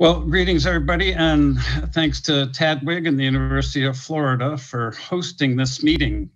Well, greetings, everybody, and thanks to TDWG and the University of Florida for hosting this meeting.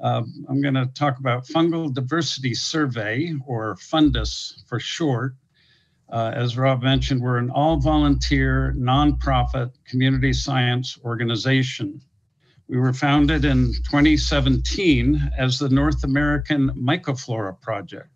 Uh, I'm going to talk about Fungal Diversity Survey, or FunDiS for short. Uh, as Rob mentioned, we're an all volunteer, nonprofit community science organization. We were founded in 2017 as the North American Mycoflora Project.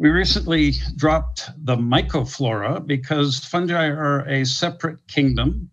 We recently dropped the mycoflora because fungi are a separate kingdom,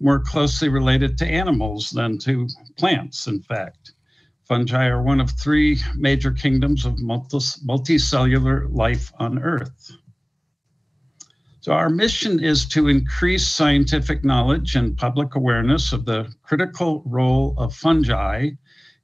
more closely related to animals than to plants, in fact. Fungi are one of three major kingdoms of multicellular life on Earth. So, our mission is to increase scientific knowledge and public awareness of the critical role of fungi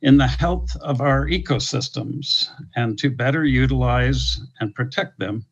in the health of our ecosystems and to better utilize and protect them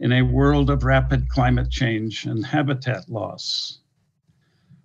in a world of rapid climate change and habitat loss.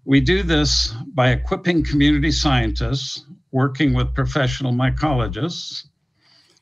We do this by equipping community scientists working with professional mycologists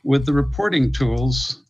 with the reporting tools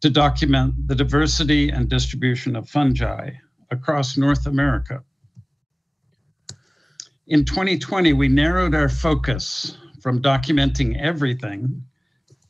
to document the diversity and distribution of fungi across North America. In 2020, we narrowed our focus from documenting everything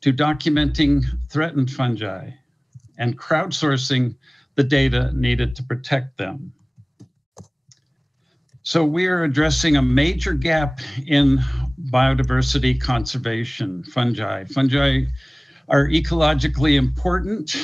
to documenting threatened fungi and crowdsourcing the data needed to protect them. So we are addressing a major gap in biodiversity conservation, fungi. Fungi are ecologically important.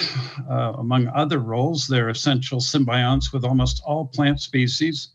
Uh, among other roles, they're essential symbionts with almost all plant species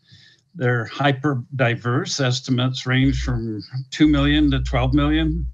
they're hyper diverse. Estimates range from 2 million to 12 million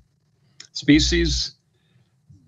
species,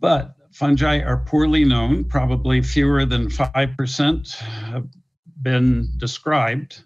but fungi are poorly known. Probably fewer than 5% have been described.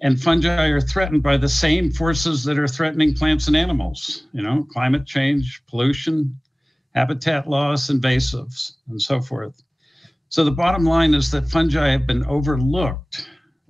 And fungi are threatened by the same forces that are threatening plants and animals, you know, climate change, pollution, habitat loss, invasives, and so forth. So the bottom line is that fungi have been overlooked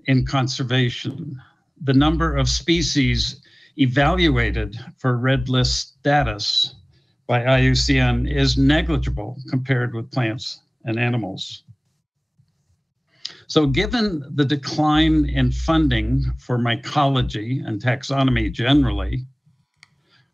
in conservation. The number of species evaluated for red list status by IUCN is negligible compared with plants and animals. So, given the decline in funding for mycology and taxonomy generally,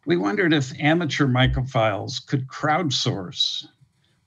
we wondered if amateur mycophiles could crowdsource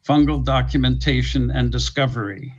fungal documentation and discovery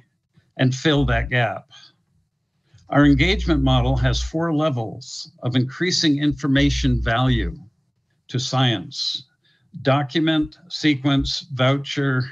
and fill that gap. Our engagement model has four levels of increasing information value to science document, sequence, voucher,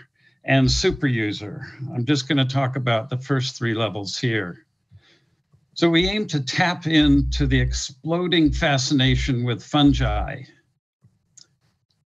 and super user. I'm just going to talk about the first three levels here. So we aim to tap into the exploding fascination with fungi,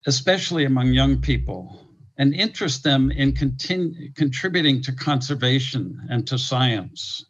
especially among young people, and interest them in contributing to conservation and to science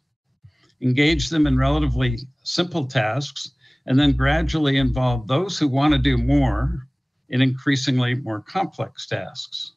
engage them in relatively simple tasks, and then gradually involve those who want to do more in increasingly more complex tasks.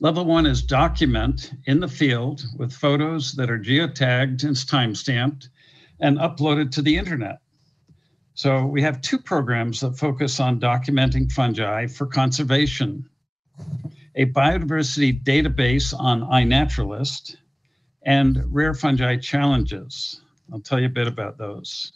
Level one is document in the field with photos that are geotagged and timestamped and uploaded to the internet. So we have two programs that focus on documenting fungi for conservation. A biodiversity database on iNaturalist and rare fungi challenges. I'll tell you a bit about those.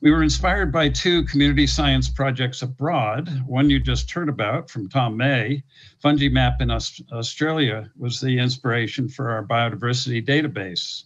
We were inspired by two community science projects abroad. One you just heard about from Tom May. Fungimap in Australia was the inspiration for our biodiversity database.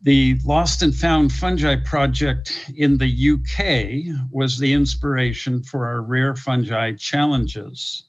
The Lost and Found Fungi project in the UK was the inspiration for our rare fungi challenges.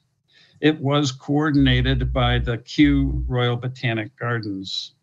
It was coordinated by the Kew Royal Botanic Gardens.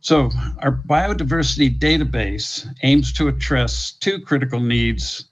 So, our biodiversity database aims to address two critical needs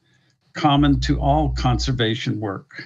common to all conservation work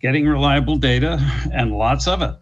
getting reliable data and lots of it.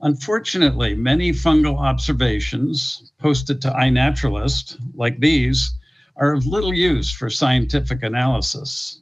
Unfortunately, many fungal observations posted to iNaturalist, like these, are of little use for scientific analysis.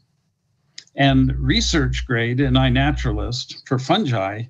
And research grade in iNaturalist for fungi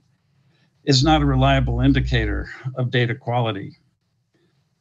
is not a reliable indicator of data quality.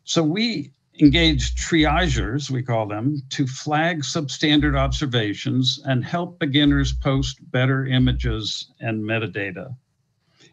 So we engage triagers, we call them, to flag substandard observations and help beginners post better images and metadata.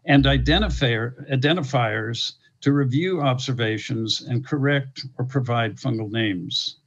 and identifier, identifiers to review observations and correct or provide fungal names.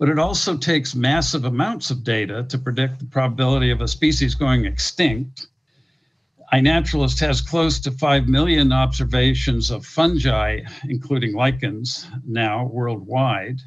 But it also takes massive amounts of data to predict the probability of a species going extinct. iNaturalist has close to 5 million observations of fungi, including lichens, now worldwide.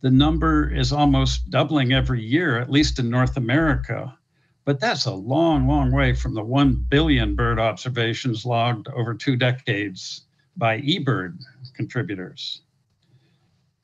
The number is almost doubling every year, at least in North America, but that's a long, long way from the 1 billion bird observations logged over two decades by eBird contributors.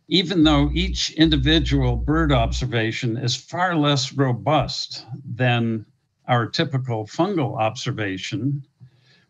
Even though each individual bird observation is far less robust than our typical fungal observation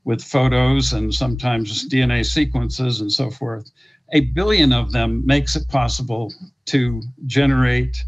with photos and sometimes DNA sequences and so forth, a billion of them makes it possible to generate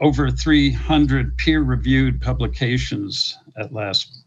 over 300 peer-reviewed publications at last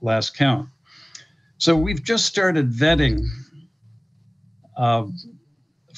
last count. So we've just started vetting uh,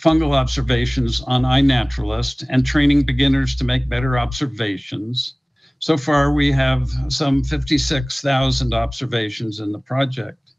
fungal observations on iNaturalist and training beginners to make better observations. So far, we have some 56,000 observations in the project.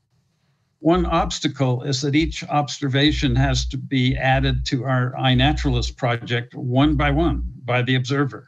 One obstacle is that each observation has to be added to our iNaturalist project one by one by the observer.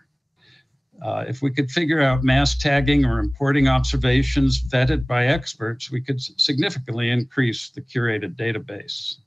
Uh, if we could figure out mass tagging or importing observations vetted by experts, we could significantly increase the curated database.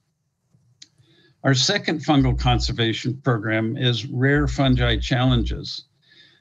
Our second fungal conservation program is Rare Fungi Challenges.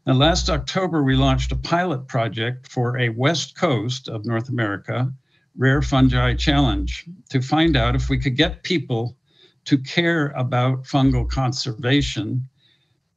And last October, we launched a pilot project for a West Coast of North America Rare Fungi Challenge to find out if we could get people to care about fungal conservation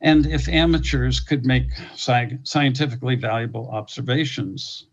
and if amateurs could make sci- scientifically valuable observations.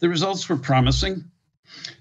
The results were promising.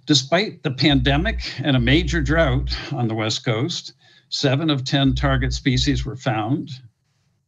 Despite the pandemic and a major drought on the West Coast, seven of 10 target species were found.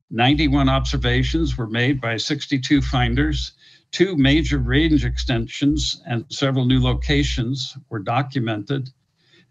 91 observations were made by 62 finders, Two major range extensions and several new locations were documented.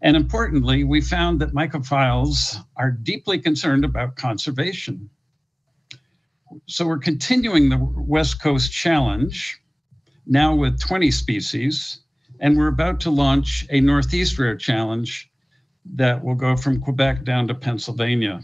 And importantly, we found that mycophiles are deeply concerned about conservation. So we're continuing the West Coast Challenge, now with 20 species, and we're about to launch a Northeast Rare Challenge that will go from Quebec down to Pennsylvania.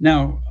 Now,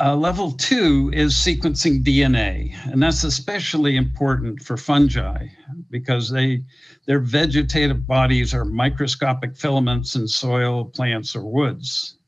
uh, level two is sequencing DNA, and that's especially important for fungi because they their vegetative bodies are microscopic filaments in soil, plants, or woods.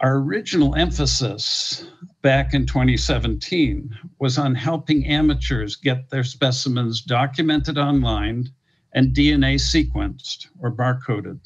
Our original emphasis back in 2017 was on helping amateurs get their specimens documented online and DNA sequenced or barcoded.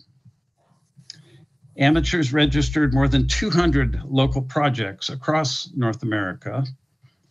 Amateurs registered more than 200 local projects across North America,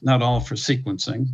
not all for sequencing.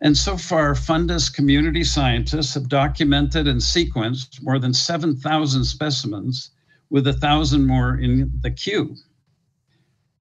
And so far, FunDiS community scientists have documented and sequenced more than 7,000 specimens, with 1,000 more in the queue.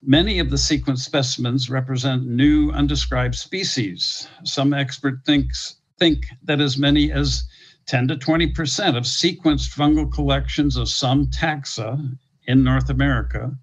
Many of the sequenced specimens represent new undescribed species. Some experts thinks, think that as many as 10 to 20% of sequenced fungal collections of some taxa in North America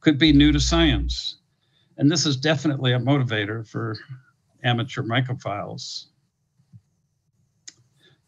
could be new to science. And this is definitely a motivator for amateur mycophiles.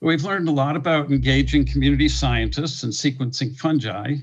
We've learned a lot about engaging community scientists and sequencing fungi.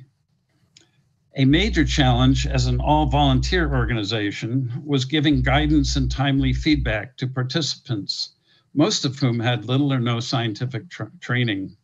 A major challenge as an all volunteer organization was giving guidance and timely feedback to participants most of whom had little or no scientific tra- training.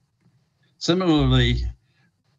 Similarly,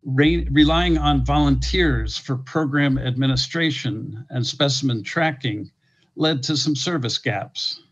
re- relying on volunteers for program administration and specimen tracking led to some service gaps.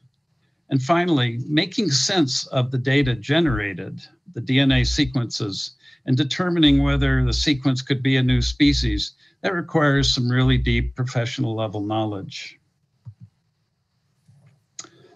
And finally, making sense of the data generated, the DNA sequences, and determining whether the sequence could be a new species, that requires some really deep professional level knowledge.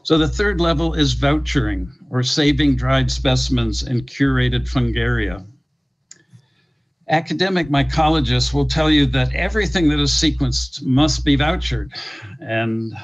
So the third level is vouchering or saving dried specimens in curated fungaria. Academic mycologists will tell you that everything that is sequenced must be vouchered. And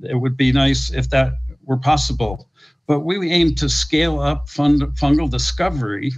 it would be nice if that were possible. But we aim to scale up fungal discovery,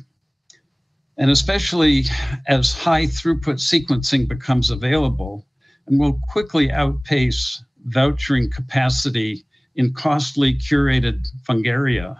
and especially as high throughput sequencing becomes available, and will quickly outpace vouchering capacity in costly curated fungaria,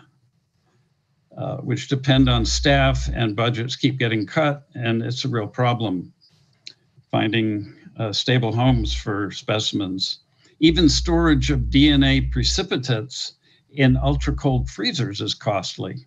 uh, which depend on staff and budgets keep getting cut, and it's a real problem finding uh, stable homes for specimens. Even storage of DNA precipitates in ultra cold freezers is costly.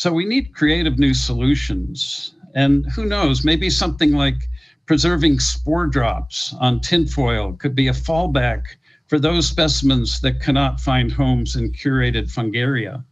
So we need creative new solutions. And who knows, maybe something like preserving spore drops on tinfoil could be a fallback for those specimens that cannot find homes in curated fungaria.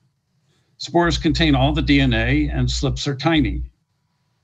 Spores contain all the DNA and slips are tiny.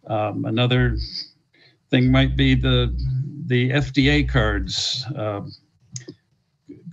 Um, another thing might be the the FTA cards uh,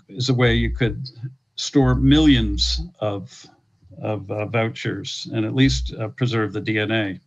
is a way you could store millions of of uh, vouchers and at least uh, preserve the DNA.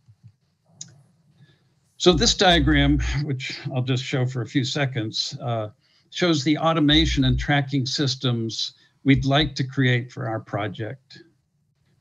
So this diagram, which I'll just show for a few seconds, uh, shows the automation and tracking systems we'd like to create for our project.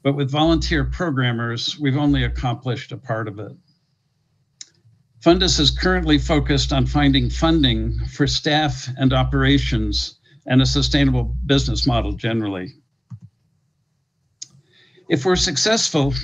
But with volunteer programmers, we've only accomplished a part of it. FunDiS is currently focused on finding funding for staff and operations and a sustainable business model generally. If we're successful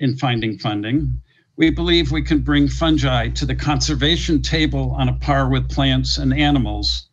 in finding funding, we believe we can bring fungi to the conservation table on a par with plants and animals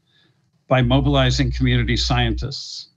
by mobilizing community scientists.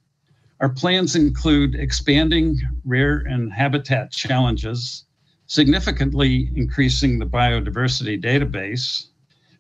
Our plans include expanding rare and habitat challenges, significantly increasing the biodiversity database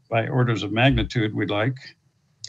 by orders of magnitude, we'd like,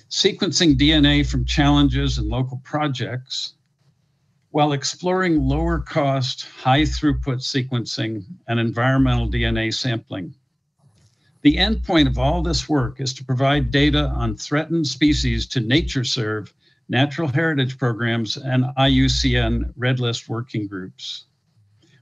sequencing DNA from challenges and local projects, while exploring lower cost, high throughput sequencing and environmental DNA sampling. The endpoint of all this work is to provide data on threatened species to NatureServe, natural heritage programs, and IUCN Red List working groups.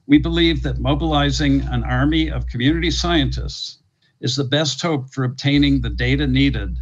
We believe that mobilizing an army of community scientists is the best hope for obtaining the data needed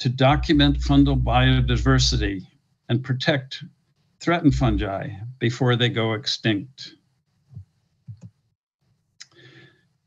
to document fungal biodiversity and protect threatened fungi before they go extinct.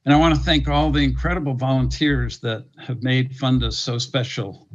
And I want to thank all the incredible volunteers that have made FunDiS so special.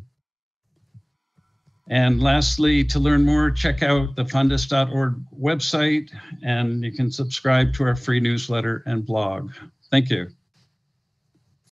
And lastly, to learn more, check out the fundis.org website and you can subscribe to our free newsletter and blog. Thank you.